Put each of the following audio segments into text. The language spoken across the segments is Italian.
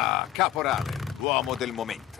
Ah, caporale, l'uomo del momento.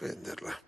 Venderla.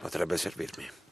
Potrebbe servirmi.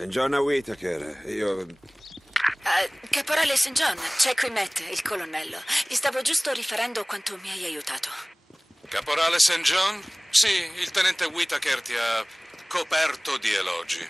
St. John a Whitaker, io... Ah, caporale St. John, c'è qui Matt, il colonnello. Gli stavo giusto riferendo quanto mi hai aiutato. Caporale St. John? Sì, il tenente Whitaker ti ha coperto di elogi.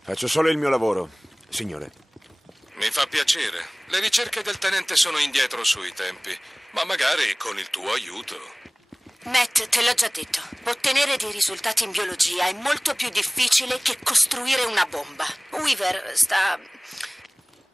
Faccio solo il mio lavoro, signore. Mi fa piacere. Le ricerche del tenente sono indietro sui tempi, ma magari con il tuo aiuto. Matt, te l'ho già detto. Ottenere dei risultati in biologia è molto più difficile che costruire una bomba. Weaver sta...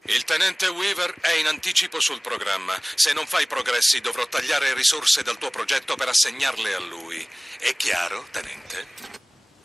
Il tenente Weaver è in anticipo sul programma. Se non fai progressi dovrò tagliare risorse dal tuo progetto per assegnarle a lui. È chiaro, tenente?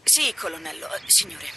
Sì, colonnello, eh, signore.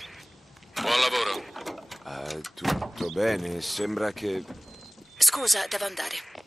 Buon lavoro. Ah, tutto bene, sembra che... Scusa, devo andare.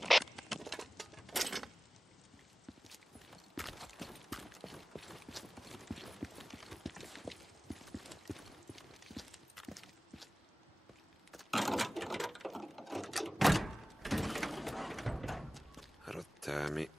damn it.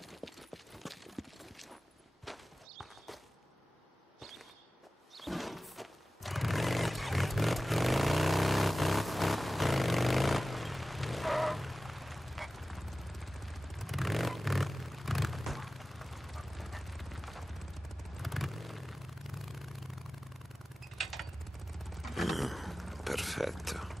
Perfetto.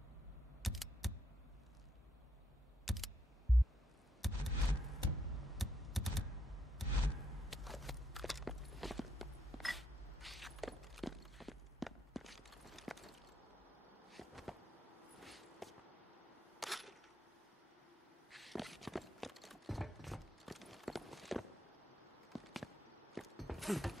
Hmm.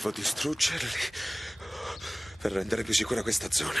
Devo distruggerli per rendere più sicura questa zona.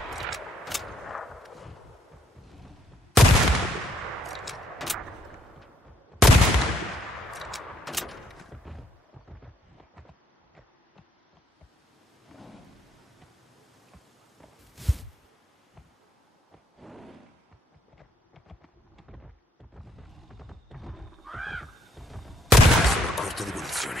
Munizioni.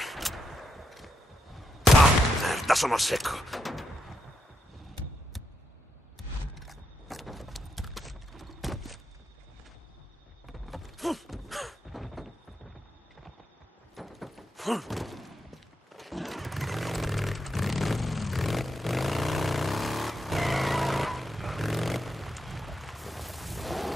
Ah, merda, sono a secco.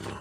him.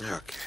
Okay.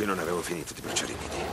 Qui non avevo finito di bruciare i nidi.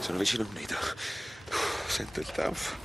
Sono vicino a un nido. Sento il tanfo.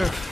Ugh.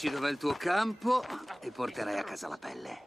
Dici dov'è il tuo campo e porterai a casa la pelle.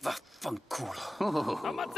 Vaffanculo. Oh,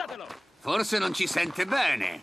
forse non ci sente bene.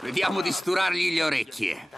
Vediamo di sturargli le orecchie.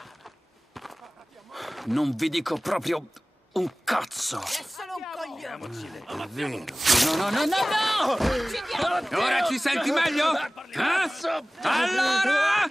Non vi dico proprio un cazzo. È vero. No, no, no, no, no! Ora ci senti meglio? Eh? Allora!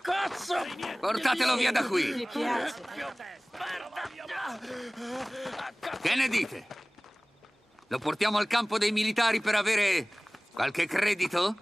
Cazzo! Portatelo via da qui. Che ne dite? Lo portiamo al campo dei militari per avere qualche credito?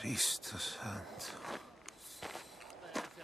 Cristo santo.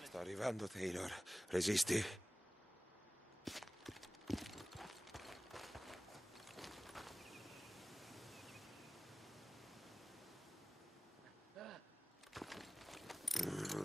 Sto arrivando, Taylor. Resisti?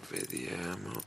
Vediamo.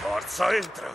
Forza, entra!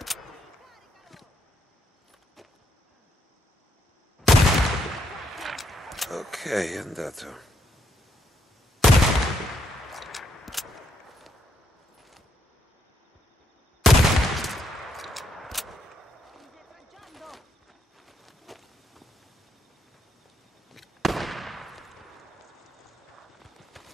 Ok, è andato.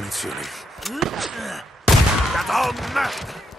Munizioni. Madonna!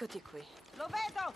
Eccoti qui. Lo vedo!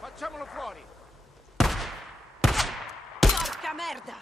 Facciamolo fuori! Porca merda!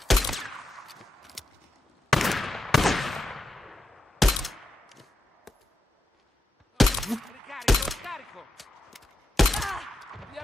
Ricarico, ricarico!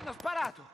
Hanno sparato!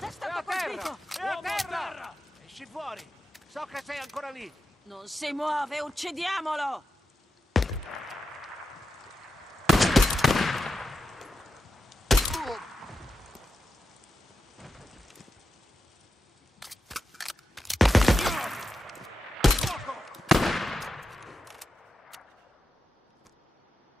È stato colpito! È a terra! Esci fuori! So che sei ancora lì! Non si muove, uccidiamolo!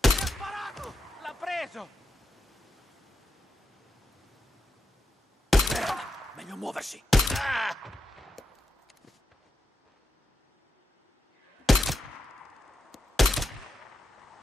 Gli ha sparato! L'ha preso! Meglio muoversi.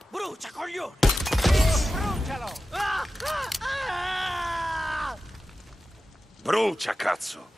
Brucia, coglione! Brucialo! Brucia, cazzo!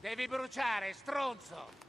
Devi bruciare, stronzo!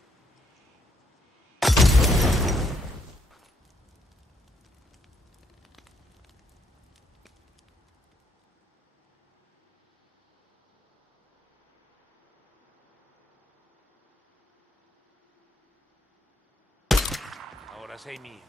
Ora sei mio.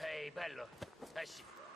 Ehi, bello, esci fuori.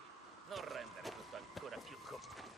Non rendere tutto ancora più complicato.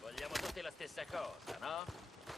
Vogliamo tutti la stessa cosa, no?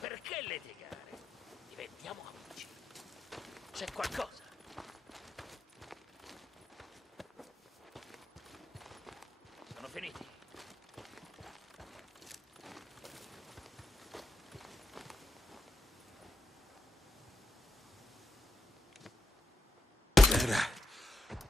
Perché litigare? Diventiamo amici. C'è qualcosa? Sono finiti.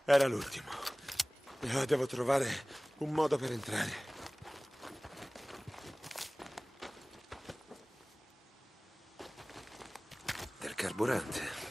Era. L'ultimo. Ah, devo trovare un modo per entrare. Del carburante.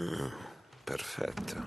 Mm, perfetto.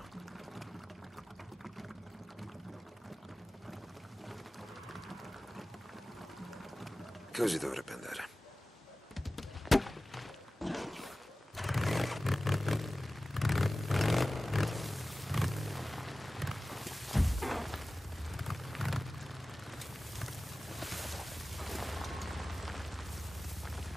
Così dovrebbe andare.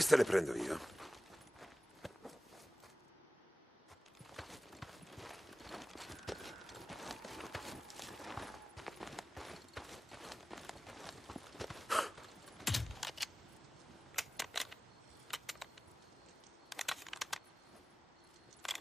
Queste le prendo io.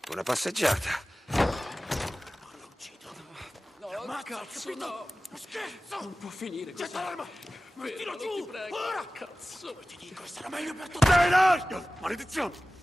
Una passeggiata. No, cazzo, no! Scherzo! Non può finire così. Getta l'arma! Mettilo giù! Ora! Cazzo! Ti dico, sarà meglio per tutti! Dai, Maledizione!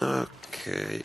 Ok.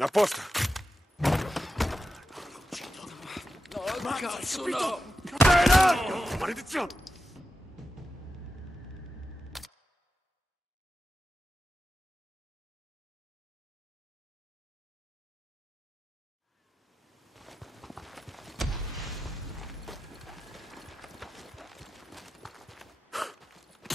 A posto. No, cazzo, no! Dai, Maledizione!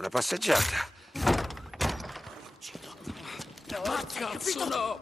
Una passeggiata. Cazzo, no!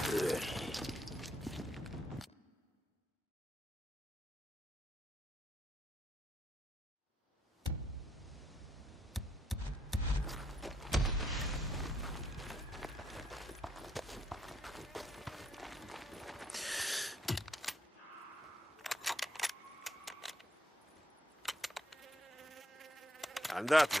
Andate.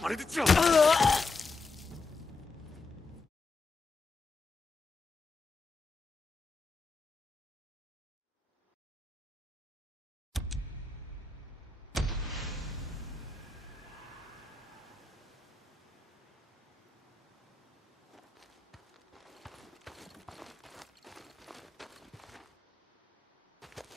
Maledizione!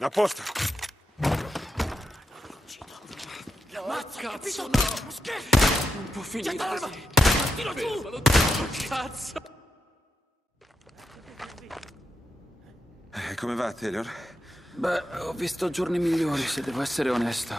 A posto. Cazzo, no! Non può finire così. Tiro giù! Cazzo! Eh, come va, Taylor? Beh, ho visto giorni migliori, se devo essere onesto.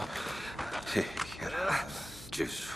Sì, chiaro. Gesù.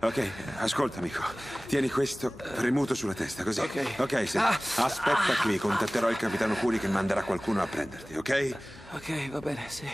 Ok, ascolta, amico. Tieni questo premuto sulla testa, così. Ok. Ok, sì. Ah. Aspetta qui, contatterò il capitano Curi che manderà qualcuno a prenderti, ok? Ok, va bene, sì,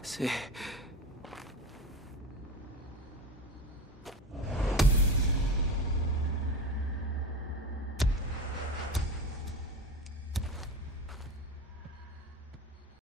sì.